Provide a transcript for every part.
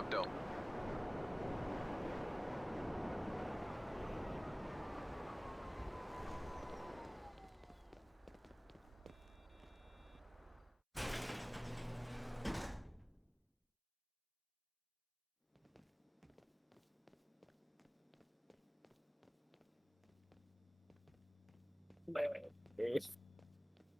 What up, though?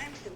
นั่นถื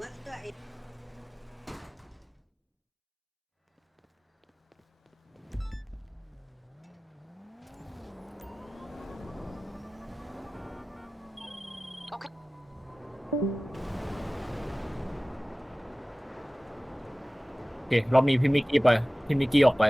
เสื้อไอ้โอเครอบนี้พี่มิกกี้ไปพี่มิกกี้ออกไป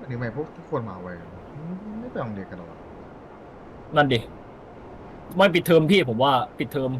อันนี้ทำไมพวกทุกคนมาไวกันวะไม่ไปโรงเรียนกันหรอวะนั่นดิไม่ปิดเทอมพี่ผมว่าปิดเทอม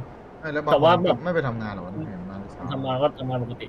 ไอ้แล้วบางแต่ว่าคนแบบ ไม่ไปทำงานเหรอวะเห็นมาเช้าทำงานก็ทำงานปกติ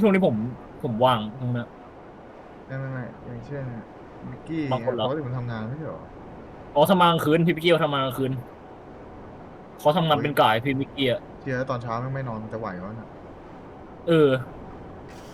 ช่วงนี้ผมผมว่างตรงนั้น ไม่ไม่ไม่อย่างเช่นมิกกี้บางคนเหรอ เขาถึงมันทำงานไม่ใช่เหรอ อ๋อทำงานกลางคืนพี่มิกกี้เขาทำงานกลางคืนเขาทำงานเป็นก่ายพี่มิกกี้อะเทียตอนเช้าไม่ไม่นอนมันจะไหววะน่ะเออ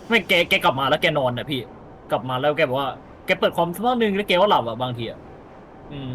ไม่แกแกกลับมาแล้วแกนอนน่ะพี่ กลับมาแล้วแกบอกว่าแกเปิดคอมสักพักหนึ่งแล้วแกก็หลับอะบางทีอะอืม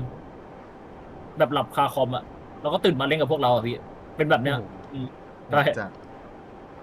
แบบหลับคาคอมอะแล้วก็ตื่นมาเล่นกับพวกเราอะพี่ เป็นแบบเนี้ย อืมใช่จัด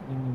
อืม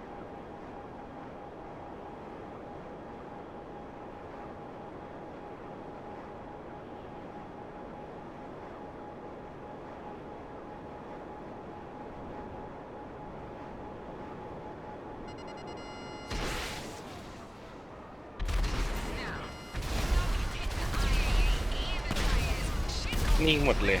นิ่งหมดเลย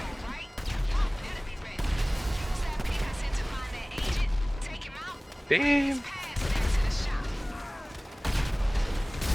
เต็ม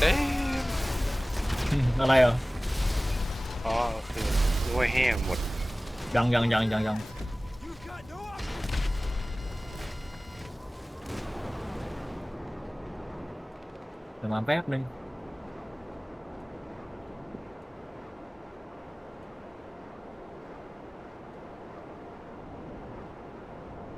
เต็มอะไรอะอ๋อโอเคนึกว่าแห้งหมด ยังยังยังยังยัง เดี๋ยวม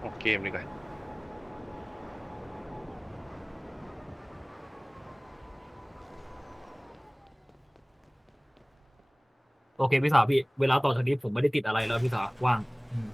โอกเกมดีกว่โอเคพี่สาวพี่เวลาต่อจากนี้ผมไม่ได้ติดอะไรแล้วพี่สาวว่าง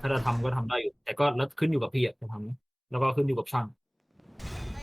ถ้าจะทำก็ทำได้อยู่ แต่ก็แล้วขึ้นอยู่กับพี่จะทำไหมแล้วก็ขึ้นอยู่กับช่าง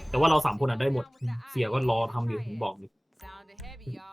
แต่ว่าเราสามคนอะได้หมดเสียก็รอทำอยู่ผมบอกอยู่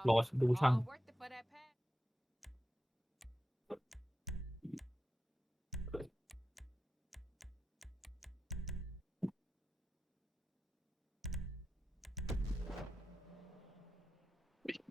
รอดูช่าง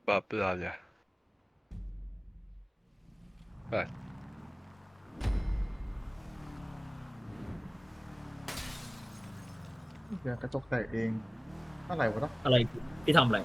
บ้าเปล่าเลยไปเดี๋ยวกระจกแตกเองอะไรวะเนาะอะไรพี่ทำอะไร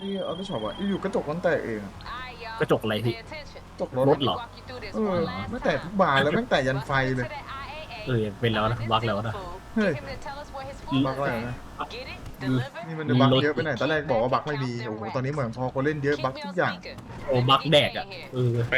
นี่เอาที่ช็อปอะอยู่ๆกระจกมันแตกเองอะ Alright, y'all. กระจกอะไรพี่ Pay attention. กระจกรถรถเหรอ Walk you through this เออ one last ไม่แตก time. ทุกบานแล้วแม่งแตกยันไฟ Bust เลย into that IAA. เออเป็นแล้วนะ Find บัก this แล้วนะ fool. เฮ้ย Get him to tell us where his food บัก is อะไร at. นะ Get it? Deliver? นี่มันบักเยอะไปไหนอยตอนแรกบอกว่าบักไม่มีโอ้โหตอนนี้เหมือนพอคนเล่นเยอะ Keep บัก me ทุ on กอย่าง speaker. โอ้บักแดกอะเออไป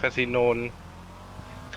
คาสิโนน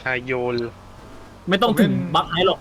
คาโยนไม่ต้องถึงบักให้หรอก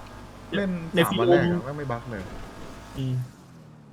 เล่นในสามฟีวันโอแรกอะแม่งไม่บักเลยอืม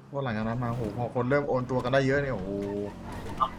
เพราะหลังจากนั้นมาโอ้โหพอคนเริ่มโอนตัวกันได้เยอะเนี่ยโอ้โห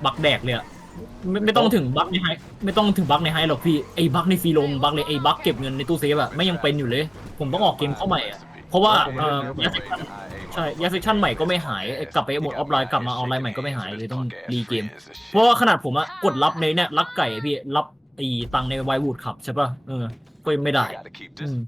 บักแดกเลยอะ ไม่ไม่ต้องถึงบักในไฮไม่ต้องถึงบักในไฮหรอกพี่ไอ้บักในฟรีโลมบักเลยไอ้บักเก็บเงินในตู้เซฟอะไม่ยังเป็นอยู่เลย ผมต้องออกเกมเข้าใหม่อะเพราะว่าเอ่อยาเซชันใช่ยาเซชันใหม่ก็ไม่หายไอ้กลับไปหมดออฟไลน์กลับมาออนไลน์ใหม่ก็ไม่หายเลยต้องรีเกม เพราะว่าขนาดผมอะกดรับในเนี่ยรับไก่อะพี่รับไอ้ตังค์ในไววูดขับใช่ป่ะเออก็ยังไม่ได้ Gotta keep อื this ม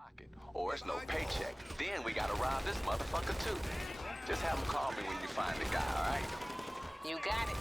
pocket, or it's no paycheck. Then we gotta rob this motherfucker too. Just have him call me when you find the guy, alright? You got it.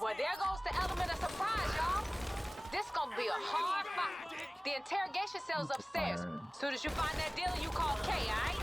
Well, there goes the element of surprise, y'all. This gonna be a hard fight. The interrogation cell's upstairs. Soon as you find that dealer, you call K, alright?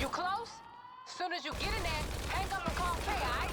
You close? Soon as you get in there, hang up and call K, alright?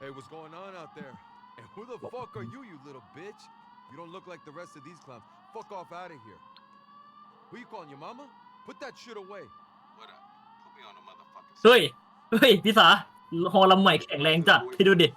Hey, what's going on out there? And who the fuck are you, you little bitch? You don't look like the rest of these clowns. Fuck off out of here. Who you calling your mama? Put that shit away. What up? Put me on a motherfucking เฮ้ยเฮ้ยพี่สาฮอลำใหม่แข็งแรงจัดพี่ดูดิ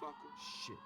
Shit.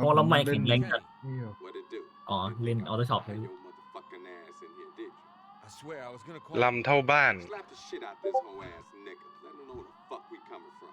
ฮอลำใหม่แข็งแรงจัดนี่เหรอ What it do? อ๋อ เล่นออโต้ช็อป Had your motherfucking ass in here, did you? I swear I was gonna call ลำเท่าบ้าน Slap the shit out this whole ass nigga. Let him know where the fuck we coming from.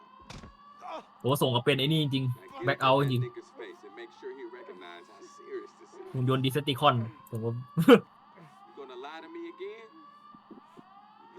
โอ้ส่งกับเป็นไอ้นี่จริง Now get Back up in out that jing. nigga's face and make sure he recognize how serious this is. หุ่นยนต์ดิสติคอนผมว่า You gonna lie to me again?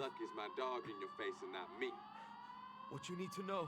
Lucky it's my dog in your face and not me. What you need to know.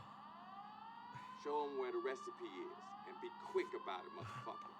Show him where the recipe is and be quick about it, motherfucker.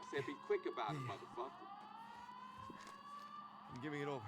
I said be quick about it, motherfucker. I'm giving it over.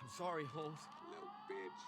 I'm sorry, Holmes. Little bitch.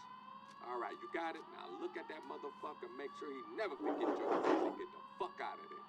All right, you got it. Now look at that motherfucker. Make sure he never forgets your face and get the fuck out of there.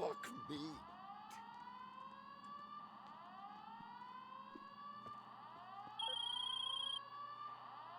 Fuck me.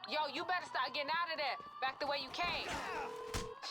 Yo, you better start getting out of there. Back the way you came.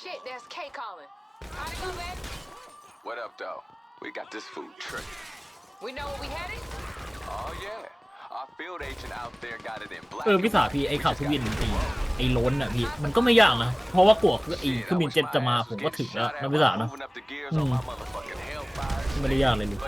Shit, there's K calling. How'd it go, baby? What up, though? We got this food tricked. We know where we headed? Oh, yeah. Our field agent out there got it in black. เออพี่สาพี่ไอ้ข่าวเครื่องบินไอ้ไอ้ล้นอะพี่มันก็ไม่ยากนะ เพราะว่ากลัวไอ้เครื่องบินเจ็ตจะมาผมก็ถึงแล้วนะพี่สานะ Moving up the gears Mm. on my motherfucking hellfire. ไม่ได้ยากเลยลูก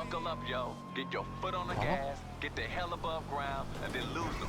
Buckle up, yo. Get your foot on the uh-huh. gas, get the hell above ground, and then lose them.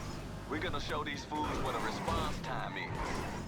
We're gonna show these fools what a response time is.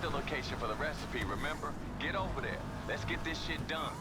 Y'all got the location for the recipe, remember? Get over there. Let's get this shit done.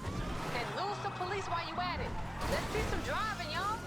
And lose some police while you at it. Let's see some driving, y'all.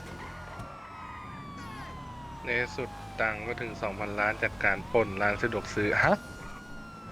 ในที่สุดตังค์ก็ถึง 2,000 ล้านจากการปล้นร้านสะดวกซื้อฮะ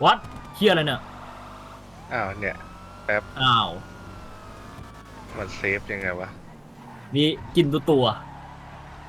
วัดเฮียอะไรเนี่ย อ้าวเนี่ย แป๊บ อ้าว มันเซฟยังไงวะ นี่กินตัวตัว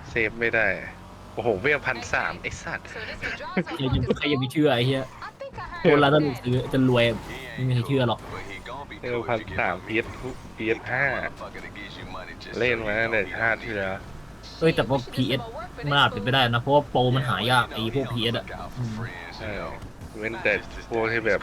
เซฟไม่ได้ โอ้โห เวลพันสามไอ้สัตว์ So this the drive ใครจะใครจะไปเชื่อไอ้เฮีย I think I คน heard. ร้านสะดวกซื้อจะรวย He ไม่มีใครเชื่อหรอก but he gonna be เวล cool พัน if you สาม get เพียเพียห้า motherfucker that gives you money just เล่น so มา you ตั้ง know แต่ we ชาติ don't ที่ need แล้วเอ้ยแต่ว่า PS มันอาจเป็นไปได้นะ เพราะว่าโปรมันหายากไอ้พวก PS อะ Look out อื for ม friends, เอ you อ know. เว้นแต่พวกที่แบบ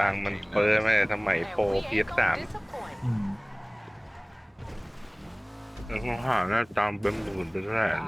ตังค์มันเฟ้อมาแต่สมัย And โปร we เพีย ain't สาม gonna disappoint. อืมแล้วก็หาหน้าตามเป็นหมื่นเป็นแสน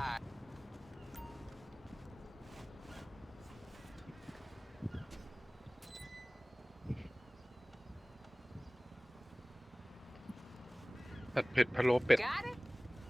ผัดเผ็ดพะโล้เป็ด Got it?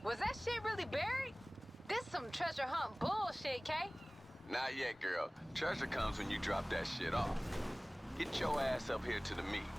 Was that shit really buried? This some treasure hunt bullshit, K. Not yet, girl. Treasure comes when you drop that shit off. Get your ass up here to the meet.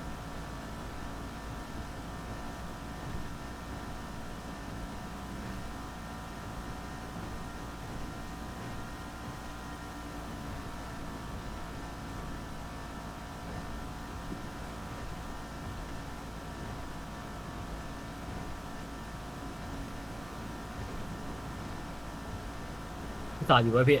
พี่ตาอยู่ไหมพี่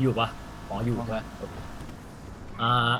อยู่ปะอ๋ออยู่ใช่ไหมอ่า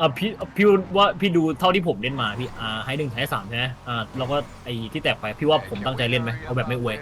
อ่าพี่พี่ว่าพี่ดูเท่าที่ผมเล่นมาพี่อ่าให้หนึ่งให้สามใช่ไหมอ่าแล้วก็ไอ้ที่แตกไปพี่ว่าผมตั้งใจเล่นไหมเอาแบบไม่อวย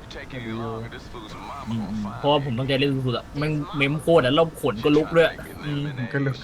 You take any longer, this fool's mama อืม gonna find เพราะว่าผมตั้งใจเล่นสุดๆอะแม่งเมมโคตรแล้วเราขนก็ลุกด้วยอืม ก็ลุก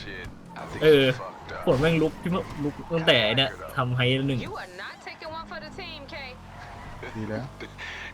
เออ ขนแม่งลุกที่ลุกตั้งแต่เนี่ยทำให้หนึ่ง You are not taking one for the team, K. ดีแล้ว Girl, don't worry about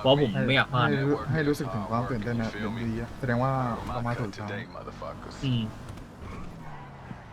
เพราะผม me. ไม่อยากพลาดให้รู้ให้รู้สึกถึงความตื่นเต้นนะเดี๋ยวดีอะแสดงว่าเรามาถูกทาง today, motherfuckers. อืม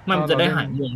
มันจะได้หายง่วง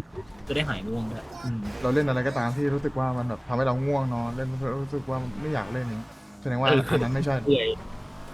จะได้หายง่วงด้วยอืม เราเล่นอะไรก็ตามที่รู้สึกว่ามันแบบทำให้เราง่วงนอนเล่นแล้วรู้สึกว่าไม่อยากเล่นนี้แสดงว่าเออ อันนั้นไม่ใช่ เปื่อย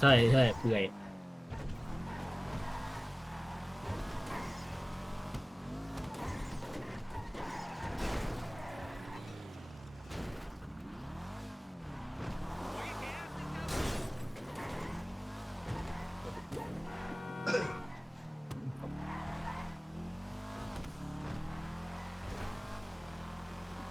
ใช่ใช่เปื่อย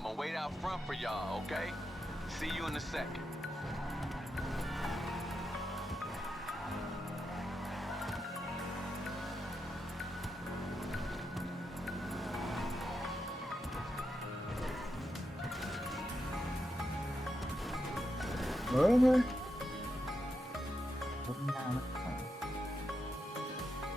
I'm gonna wait out front for y'all, okay? See you in a second.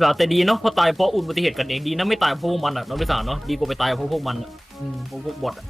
สาแต่ดีเนาะเพราะตายเพราะอุบัติเหตุกันเองดีนะไม่ตายเพราะพวกมันอะนาะไม่สาวเนาะดีกว่าไปตายเพราะพวกมันอะอืมพราะพวกบอทอะ